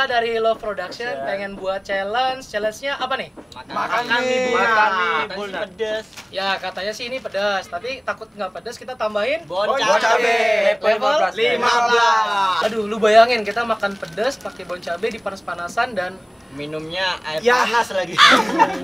Kita dari Love Production pengen buat challenge. Challenge-nya apa nih? Makan mie. Makan mie. Buldak. pedes. Ya katanya sih ini pedas, tapi takut nggak pedas kita tambahin. Bon Bon cabe. Level 15. Aduh, lu bayangin kita makan pedas pakai bon cabe di panas-panasan dan Minumnya air Ya. panas lagi.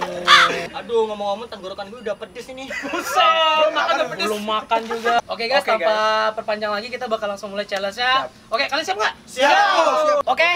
Aduh, ngomong-ngomong tenggorokan gue udah pedes ini. Buset, makan udah pedas. Belum makan juga. Oke guys, Oke, tanpa perpanjang lagi kita bakal langsung mulai challenge-nya. Oke, kalian siap nggak? Siap. Oke,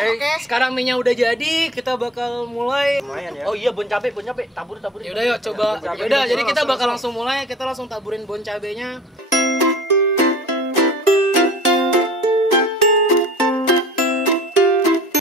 sekarang mie-nya udah jadi, kita bakal mulai. Lumayan ya. Oh iya, bon cabe, bon cabe. Tabur, tabur. Yaudah yuk coba. Yaudah, jadi kita bakal langsung. langsung mulai. Kita langsung taburin bon cabenya.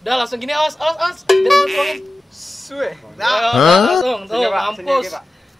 Udah langsung gini, awas, awas, awas. Biar gue tuangin. Suwe. Ayo, Langsung, tuh, mampus.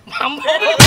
Mampus.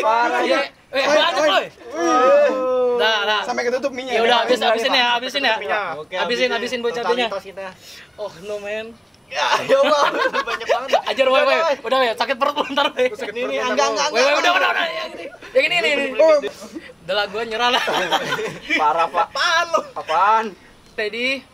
Parah Iya, ya. eh, banyak loh. Dah, dah. Sampai ketutup minyak. Ya udah, habis, habisin ya, habisin ya. Oke, Habisin, habisin bon cabenya. Oh, no man. Ya, ya Allah. Banyak banget. Ajar, woi, woi. Udah, ya, sakit perut lu ntar, woi. Ini, ini, enggak, enggak, Woi, woi, enggak. udah, udah, udah. Yang ini, yang ini, ini, ini. Oh, Udah lah, gue nyerah lah. Parah, Pak. Apaan lu? Apaan? Teddy.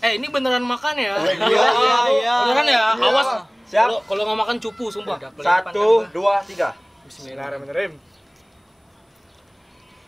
Eh, ini beneran makan ya? Iya, iya, iya. Beneran ya? Awas. Siap. Kalau nggak makan cupu, sumpah. Satu, dua, tiga. Bismillahirrahmanirrahim.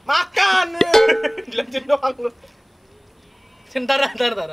Makan. Dilanjut doang lu. Ntar, ntar, ntar.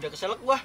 Udah keselak gua.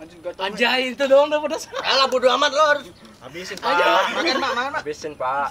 Anjing gatel. Anjay, itu doang udah pedas. Alah bodo amat lo harus habisin Pak. Aja. Makan Pak, makan Pak. Habisin, Pak.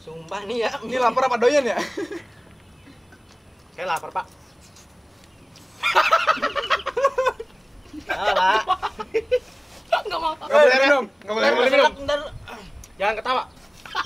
Sumpah nih ya. Ini lapar apa doyan ya? Saya lapar, Pak. Alah. Enggak mau. Enggak boleh minum. Enggak boleh minum. ntar, ntar. Jangan ketawa.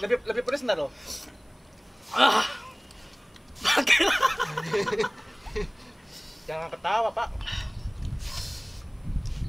Lebih lebih pedes ntar lo. Ah. Jangan ketawa, Pak.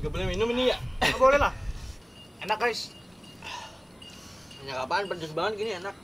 Gak boleh minum ini ya? Gak boleh lah. Enak, guys. Banyak apaan? Pedes banget gini enak.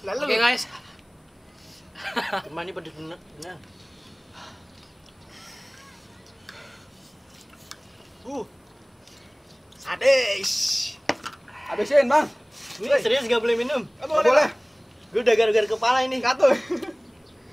Lalu Oke, guys. Cuma ini pedes bener. bener. Uh. Sadis. Habisin, Bang. Ini serius gak boleh minum. Enggak boleh. Gue udah gara-gara kepala ini. Satu.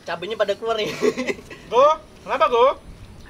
Cabenya pada keluar nih. Go. Kenapa, Go?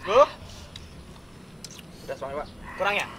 Go. Udah soalnya, Pak. Kurang ya?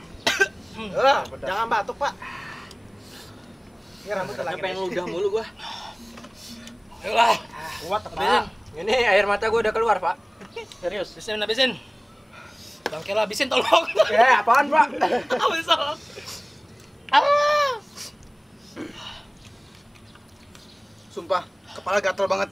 Ah, Jangan batuk, Pak. Ini rambutnya Rasanya pengen ludah mulu gua. Ayolah. Kuat, Habisin. Ini air mata gue udah keluar, Pak. Serius. Habisin, habisin. Bangke lah, habisin tolong. Ya, apaan, Pak? Habis tolong. Ah. Sumpah, kepala gatel banget.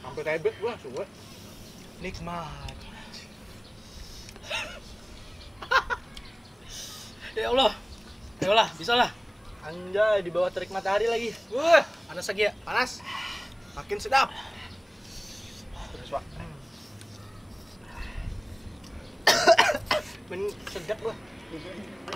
Sampai rebet gua, suwe. Nikmat. ya Allah. Ayolah, bisa lah. Anjay, di bawah terik matahari lagi. Wah, panas lagi ya. Panas. Makin sedap. Terus, Pak. Men sedap gua.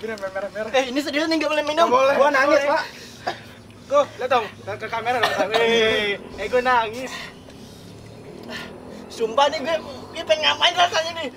Ini merah-merah. Eh, ini serius nih nggak boleh minum. Nggak boleh. Gua nangis, Pak. Go, lihat dong ke kamera dong. Eh, eh gua nangis. Sumpah nih gue, gue pengen ngapain rasanya nih.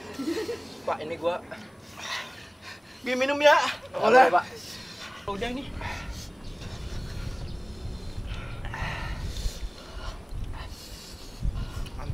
Pak, ini gua Gue minum ya. Boleh, Pak. Udah nih.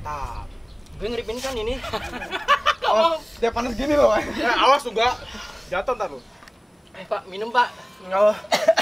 Mantap. Gue ngeripin kan ini. Awas, dia panas gini loh. Ya, awas juga. Jatuh ntar lu. Eh, Pak, minum, Pak. Enggak.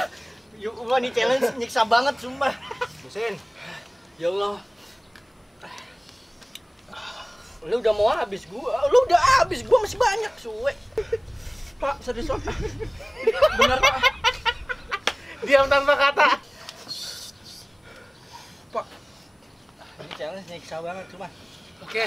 Yuk, wah nih challenge nyiksa banget, sumpah. Busin. Ya Allah. Lu udah mau habis gua. Lu udah habis, gua masih banyak, suwe. Pak, serius, Pak. Bener, Pak. Diam tanpa kata. Pak. Ini challenge nyiksa banget, cuma. Oke.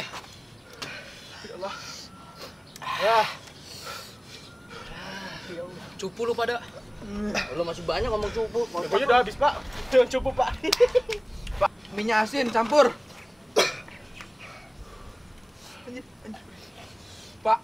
Ya Allah. Ya, Cupu lu pada. lu masih banyak ngomong cupu. Gue udah habis, Pak. Jangan cupu, Pak. Pak, minyak asin campur. Pak.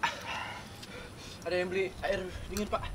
Ada yang beli air dingin, Pak.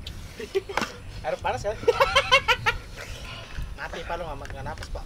Air panas ya? Mata Pak lu nggak nggak napas pak.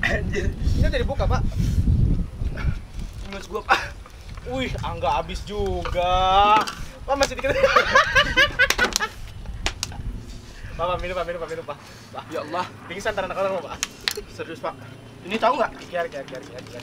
Anjir. Ini udah dibuka, Pak. Mulus gua, Pak. Wih, angga habis juga. Pak masih dikit. Pak, Pak, minum, Pak, minum, Pak, minum, Pak. Pak, ya Allah. Pingsan ntar anak orang pak. Serius, Pak. Ini tahu nggak? Kiar, kiar, kiar, kiar, kiar.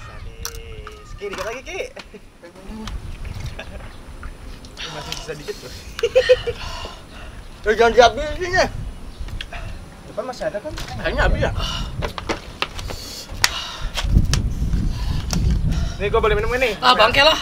Sadis. Ki, dikit lagi ki. Masih sisa dikit, Bro. Eh, jangan dihabisin ya. Depan masih ada kan? Kayaknya habis ya. Nih, gua boleh minum ini. Ah, bangke lah.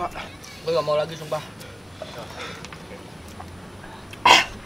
Pak. Gue gak mau lagi sumpah.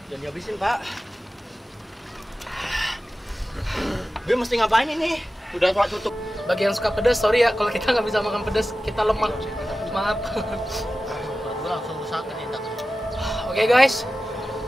Jangan dihabisin pak. Gue mesti ngapain ini? Udah pak tutup. Bagi yang suka pedas, sorry ya kalau kita nggak bisa makan pedas, kita lemah. Maaf. Langsung nih tangan. Oke guys.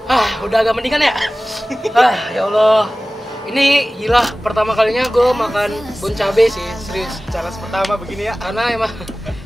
Ah, udah agak mendingan ya? Ah, ya Allah. Ini gila pertama kalinya gue makan bon cabe sih, serius. Challenge pertama begini ya. Karena emang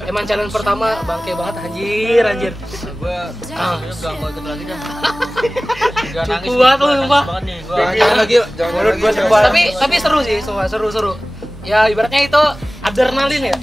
emang challenge pertama bangke banget anjir, anjir. Gue Ah. gak mau ikut lagi dah. Nangis nih, gua nangis banget nih. Gua Jangan lagi, jangan lagi. gua jangan. tebal. Tapi tapi seru sih, semua seru seru. Ya ibaratnya itu adrenalin ya.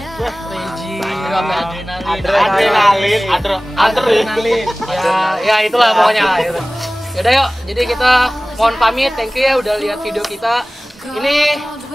Regi. Adrenalin. Adrenalin. Adre- Adrenalin. Ya, ya itulah pokoknya. Yaudah yuk, jadi kita mohon pamit, thank you ya udah lihat video kita. Ini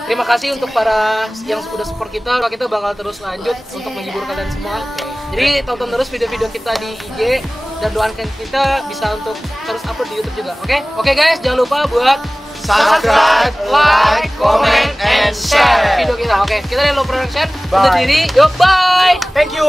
terima kasih untuk para yang sudah support kita. Kita bakal terus lanjut untuk menghibur kalian semua. Jadi tonton terus video-video kita di IG dan doakan kita bisa untuk terus upload di YouTube juga. Oke? Oke guys, jangan lupa buat Subscribe, like, comment, and share. video kita. Oke, kita dari Low Production undur diri. Yuk, bye. Thank you.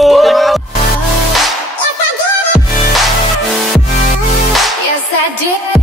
Yes, I did.